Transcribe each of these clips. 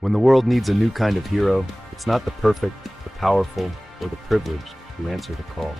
When the world needs a new kind of hero, it's not the perfect, the powerful, or the privileged who answer the call.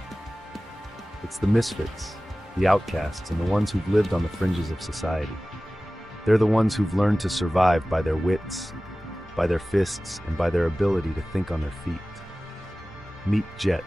It's the misfits, the outcasts, and the ones who've lived on the fringes of society. They're the ones who've learned to survive by their wits, by their fists, and by their ability to think on their feet. Meet Jet,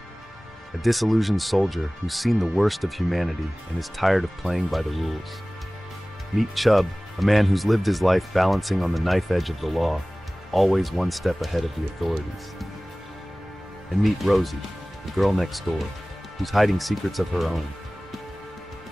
a disillusioned soldier who's seen the worst of humanity and is tired of playing by the rules. Meet Chub, a man who's lived his life balancing on the knife edge of the law, always one step ahead of the authorities. And meet Rosie, the girl next door, who's hiding secrets of her own.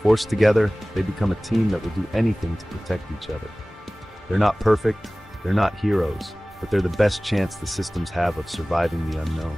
Forced together, they become a team that will do anything to protect each other. They're not perfect, they're not heroes, but they're the best chance the systems have of surviving the unknown.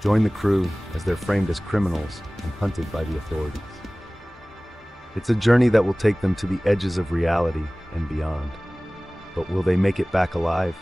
Join the crew as they're framed as criminals and hunted by the authorities. It's a journey that will take them to the edges of reality and beyond. But will they make it back alive?